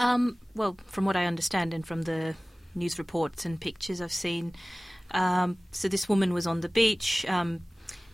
Um, well, from what I understand and from the news reports and pictures I've seen, um, so this woman was on the beach. Um,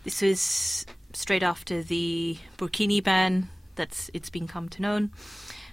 this was straight after the burkini ban that's it's been come to known.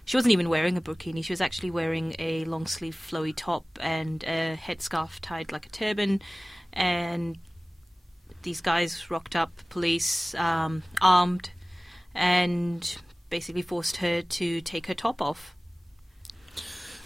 She wasn't even wearing a burkini. She was actually wearing a long sleeve flowy top and a headscarf tied like a turban. And these guys rocked up, police, um, armed, and basically forced her to take her top off.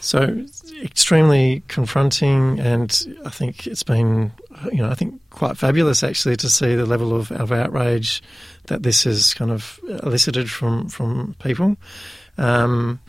So extremely confronting, and I think it's been, you know, I think quite fabulous actually to see the level of, of outrage that this has kind of elicited from from people. Um,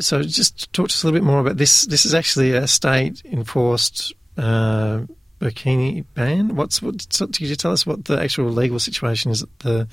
so just talk to us a little bit more about this. This is actually a state enforced uh, burkini ban. What's what? Could you tell us what the actual legal situation is that the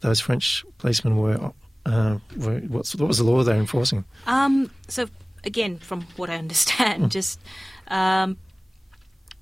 those French policemen were? Uh, were what's, what was the law they're enforcing? Um, so again, from what I understand, mm. just um,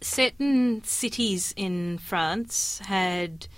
certain cities in France had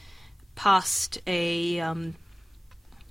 passed a um,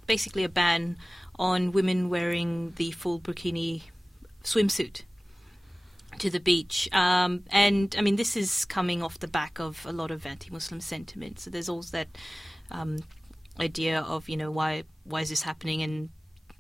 basically a ban on women wearing the full burkini swimsuit to the beach. Um, and I mean, this is coming off the back of a lot of anti-Muslim sentiment. So there's also that um, idea of you know why why is this happening and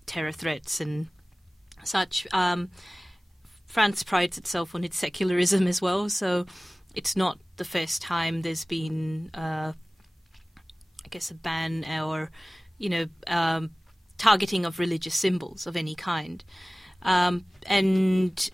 terror threats and such. Um, France prides itself on its secularism as well, so it's not the first time there's been, uh, I guess, a ban or, you know, um, targeting of religious symbols of any kind. Um, and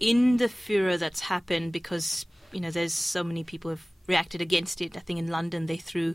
in the furor that's happened, because you know, there's so many people have reacted against it. I think in London they threw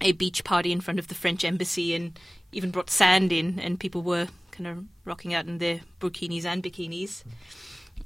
a beach party in front of the French embassy and even brought sand in, and people were kind of rocking out in their burkinis and bikinis.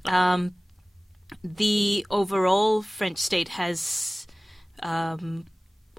Um, the overall French state has um,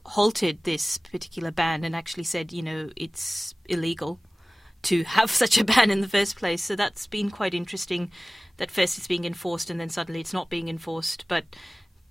halted this particular ban and actually said, you know, it's illegal to have such a ban in the first place. So that's been quite interesting. That first it's being enforced and then suddenly it's not being enforced. But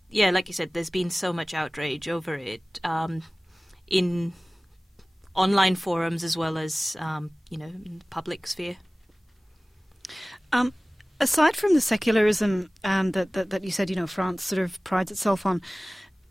yeah, like you said, there's been so much outrage over it um, in online forums as well as um, you know in the public sphere. Um, aside from the secularism um, that, that, that you said, you know, France sort of prides itself on.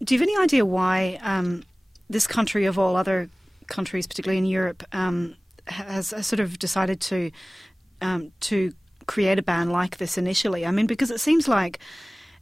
Do you have any idea why um, this country, of all other countries, particularly in Europe, um, has, has, sort of decided to um, to create a ban like this initially? I mean, because it seems like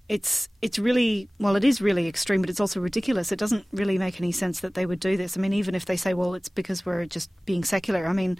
it's it's really well it is really extreme but it's also ridiculous. It doesn't really make any sense that they would do this. I mean even if they say well it's because we're just being secular. I mean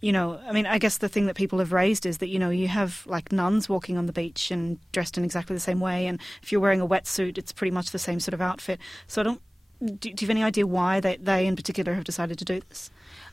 you know i mean i guess the thing that people have raised is that you know you have like nuns walking on the beach and dressed in exactly the same way and if you're wearing a wetsuit it's pretty much the same sort of outfit. So i don't do, do you have any idea why they, they in particular have decided to do this?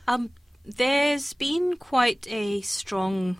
Um, there's been quite a strong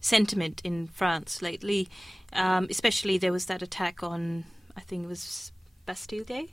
sentiment in france lately um, especially there was that attack on, I think it was Bastille Day.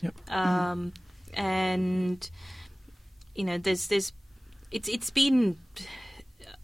Yep. Um, mm. And you know, there's there's it's it's been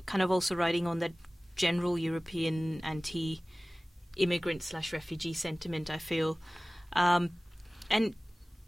kind of also riding on that general European anti-immigrant slash refugee sentiment. I feel, um, and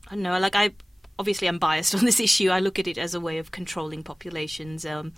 I don't know, like I obviously I'm biased on this issue. I look at it as a way of controlling populations. Um,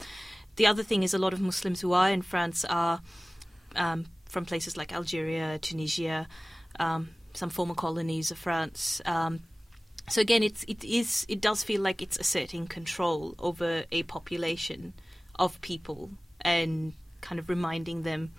the other thing is a lot of Muslims who are in France are um, from places like Algeria, Tunisia, um, some former colonies of France. Um, so again, it's it is it does feel like it's asserting control over a population of people and kind of reminding them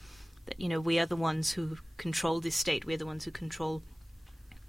that you know we are the ones who control this state. We're the ones who control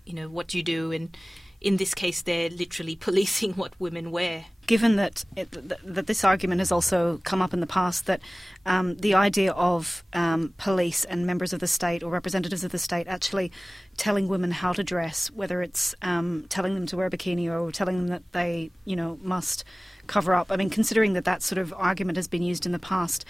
you know what you do and in this case, they're literally policing what women wear. Given that it, that this argument has also come up in the past, that um, the idea of um, police and members of the state or representatives of the state actually telling women how to dress, whether it's um, telling them to wear a bikini or telling them that they, you know, must cover up. I mean, considering that that sort of argument has been used in the past,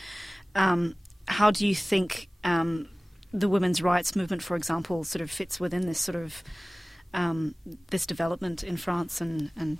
um, how do you think um, the women's rights movement, for example, sort of fits within this sort of um, this development in France and, and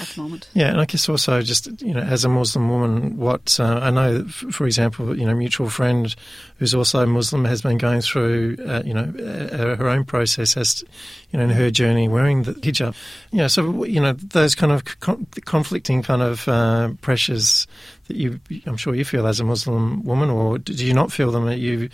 at the moment. Yeah, and I guess also just you know, as a Muslim woman, what uh, I know, for example, you know, a mutual friend who's also Muslim has been going through, uh, you know, uh, her own process as, you know, in her journey wearing the hijab. You know, so you know those kind of con- conflicting kind of uh, pressures that you, I'm sure you feel as a Muslim woman, or do you not feel them? Are you,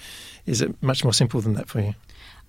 is it much more simple than that for you?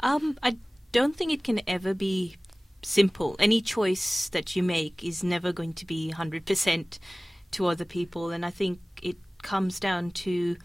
Um, I don't think it can ever be simple. Any choice that you make is never going to be 100% to other people. And I think it comes down to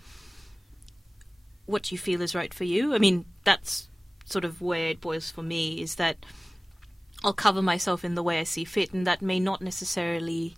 what you feel is right for you. I mean, that's sort of where it boils for me is that I'll cover myself in the way I see fit, and that may not necessarily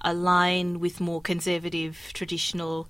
align with more conservative, traditional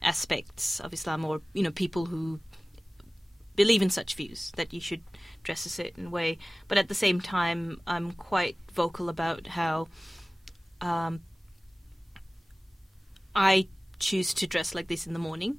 aspects of Islam or, you know, people who believe in such views that you should dress a certain way. But at the same time, I'm quite vocal about how um, I choose to dress like this in the morning.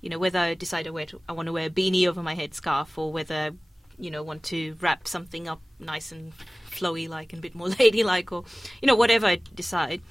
You know, whether I decide I, wear to, I want to wear a beanie over my head scarf or whether, you know, want to wrap something up nice and flowy like and a bit more ladylike or, you know, whatever I decide.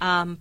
Um,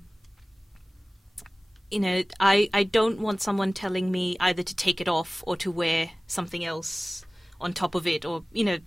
you know, I, I don't want someone telling me either to take it off or to wear something else on top of it or you know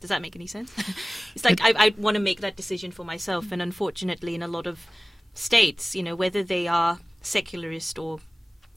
does that make any sense? It's like i, I want to make that decision for myself and unfortunately in a lot of states you know whether they are secularist or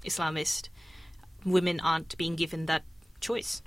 islamist women aren't being given that choice.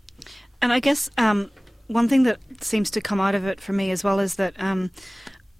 And i guess um, one thing that seems to come out of it for me as well is that um,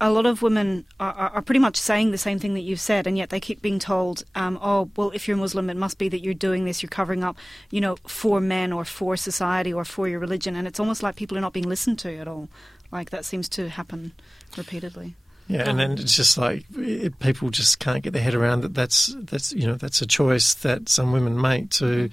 a lot of women are, are, pretty much saying the same thing that you've said, and yet they keep being told, um, "Oh, well, if you're Muslim, it must be that you're doing this, you're covering up, you know, for men or for society or for your religion." And it's almost like people are not being listened to at all. Like that seems to happen repeatedly. Yeah, and then it's just like it, people just can't get their head around that. That's that's you know that's a choice that some women make to,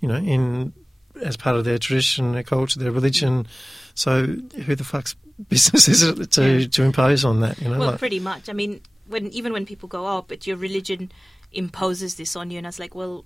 you know, in as part of their tradition, their culture, their religion. So who the fuck's business is it to, yeah. to impose on that? You know, well, like, pretty much. I mean, when even when people go, "Oh, but your religion imposes this on you," and I was like, "Well,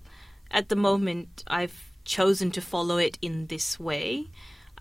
at the moment, I've chosen to follow it in this way."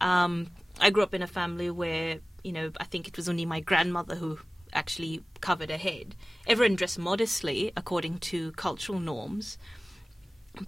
Um, I grew up in a family where you know I think it was only my grandmother who actually covered her head. Everyone dressed modestly according to cultural norms,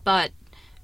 but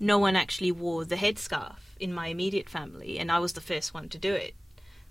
no one actually wore the headscarf in my immediate family, and I was the first one to do it.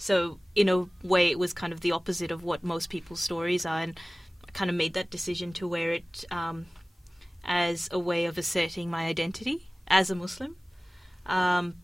So, in a way, it was kind of the opposite of what most people's stories are, and I kind of made that decision to wear it um, as a way of asserting my identity as a Muslim. Um,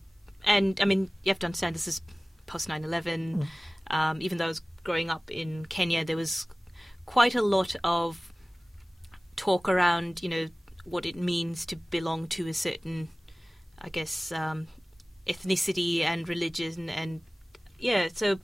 and I mean, you have to understand this is post 9 11. Mm. Um, even though I was growing up in Kenya, there was quite a lot of talk around, you know, what it means to belong to a certain, I guess, um, ethnicity and religion and yeah, so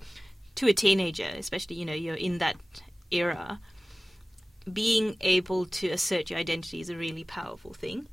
to a teenager, especially, you know, you're in that era, being able to assert your identity is a really powerful thing.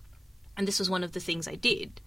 And this was one of the things I did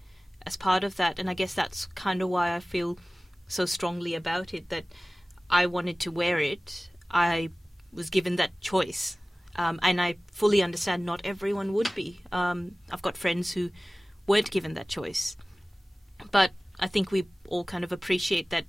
as part of that. And I guess that's kind of why I feel so strongly about it that I wanted to wear it. I was given that choice. Um, and I fully understand not everyone would be. Um, I've got friends who weren't given that choice. But I think we all kind of appreciate that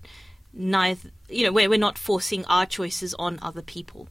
neither you know we're, we're not forcing our choices on other people